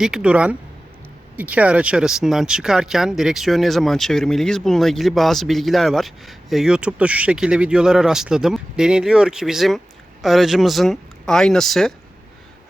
dik duran iki araç arasından çıkarken direksiyonu ne zaman çevirmeliyiz? Bununla ilgili bazı bilgiler var. E, YouTube'da şu şekilde videolara rastladım. Deniliyor ki bizim aracımızın aynası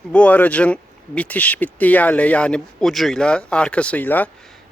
bu aracın bitiş bittiği yerle yani ucuyla arkasıyla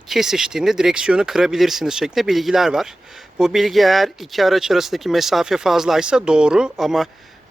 kesiştiğinde direksiyonu kırabilirsiniz şeklinde bilgiler var. Bu bilgi eğer iki araç arasındaki mesafe fazlaysa doğru ama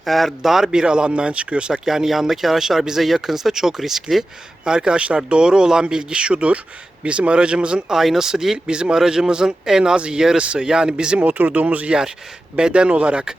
eğer dar bir alandan çıkıyorsak yani yandaki araçlar bize yakınsa çok riskli. Arkadaşlar doğru olan bilgi şudur. Bizim aracımızın aynası değil, bizim aracımızın en az yarısı yani bizim oturduğumuz yer beden olarak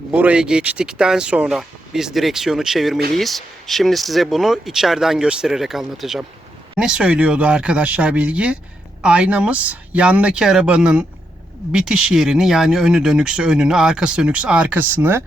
burayı geçtikten sonra biz direksiyonu çevirmeliyiz. Şimdi size bunu içeriden göstererek anlatacağım. Ne söylüyordu arkadaşlar bilgi? Aynamız yandaki arabanın bitiş yerini yani önü dönükse önünü, arkası dönükse arkasını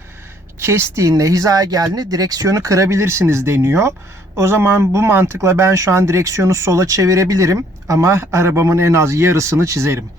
kestiğinde, hizaya geldiğinde direksiyonu kırabilirsiniz deniyor. O zaman bu mantıkla ben şu an direksiyonu sola çevirebilirim ama arabamın en az yarısını çizerim.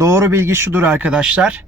Doğru bilgi şudur arkadaşlar.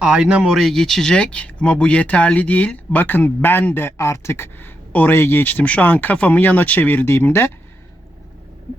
Aynam oraya geçecek ama bu yeterli değil. Bakın ben de artık oraya geçtim. Şu an kafamı yana çevirdiğimde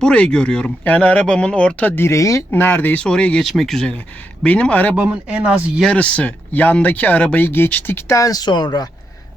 burayı görüyorum. Yani arabamın orta direği neredeyse oraya geçmek üzere. Benim arabamın en az yarısı yandaki arabayı geçtikten sonra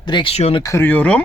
direksiyonu kırıyorum.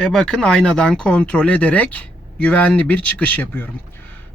Ve bakın aynadan kontrol ederek güvenli bir çıkış yapıyorum.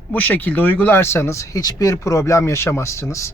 Bu şekilde uygularsanız hiçbir problem yaşamazsınız.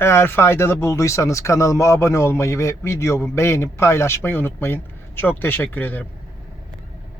Eğer faydalı bulduysanız kanalıma abone olmayı ve videomu beğenip paylaşmayı unutmayın. Çok teşekkür ederim.